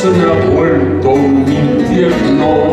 se me ha vuelto un infierno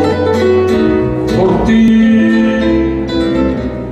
por ti.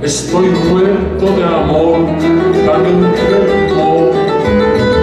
Estoy muerto de amor tan enfermo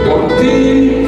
por ti.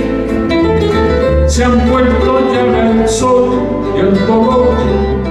Se han vuelto ya el sol y el dolor,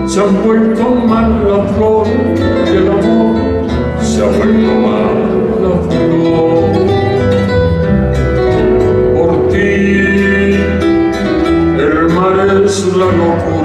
se han vuelto mal la flor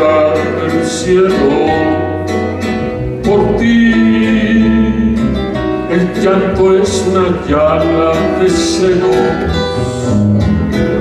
locura del cielo. Por ti, el llanto es una llaga de celos.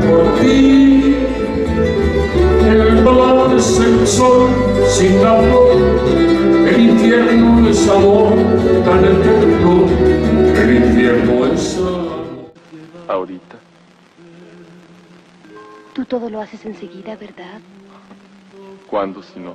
Por ti, el dolor es el sol sin la flor, el infierno es amor tan eterno, el infierno es amor. Ahorita. Tú todo lo haces enseguida, ¿verdad? ¿Cuándo si no?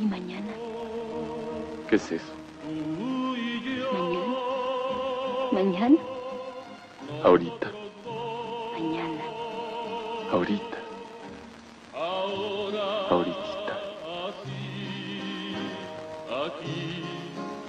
¿Y mañana? ¿Qué es eso? ¿Mañana? ¿Mañana? Ahorita. Mañana. Ahorita. Ahorita. Aquí,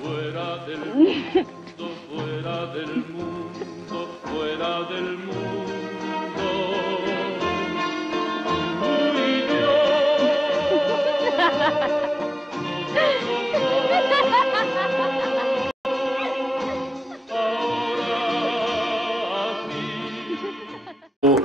fuera del mundo, fuera del mundo, fuera del mundo.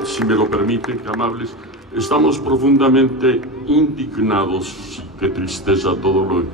Si me lo permiten, amables, estamos profundamente indignados. Qué tristeza todo lo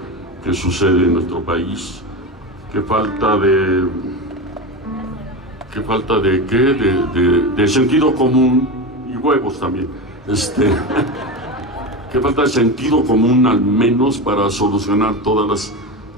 que sucede en nuestro país. Qué falta de. Qué falta de qué? De, sentido común y huevos también. Este. Qué falta de sentido común al menos para solucionar todas las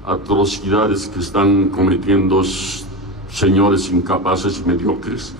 atrocidades que están cometiendo señores incapaces y mediocres.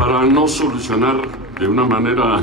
Para no solucionar de una manera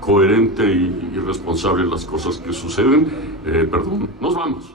coherente y, responsable las cosas que suceden. Eh, perdón, nos vamos.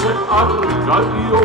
José Arcadio,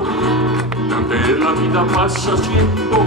ante la vida pasa siendo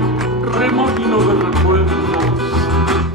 remolino de recuerdos.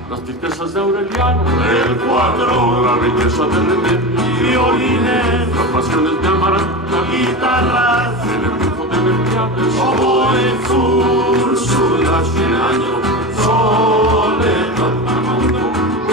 Las tristezas de Aureliano, el cuadro, la belleza de René, violines, las pasiones de Amaranta, guitarras, el embrujo de Melquiades, oboes, Úrsula, cien años, soledad,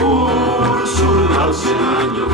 Úrsula, cien años,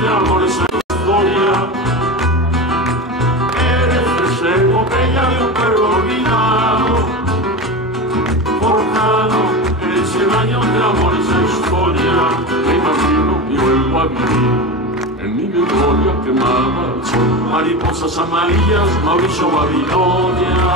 de amor esa historia. Eres epopeya de un pueblo olvidado, forjado en cien años de amor esa historia. Me imagino y vuelvo a vivir en mi memoria quemada sol. Mariposas amarillas, Mauricio Babilonia.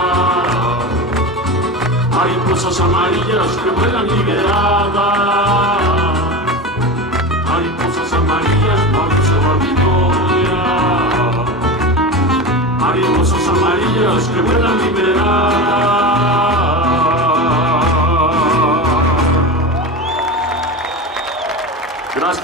Mariposas amarillas que vuelan liberadas.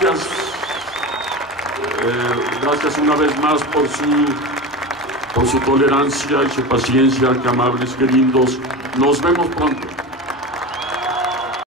Gracias. Eh, gracias una vez más por su, por su tolerancia y su paciencia, que amables, que lindos. Nos vemos pronto.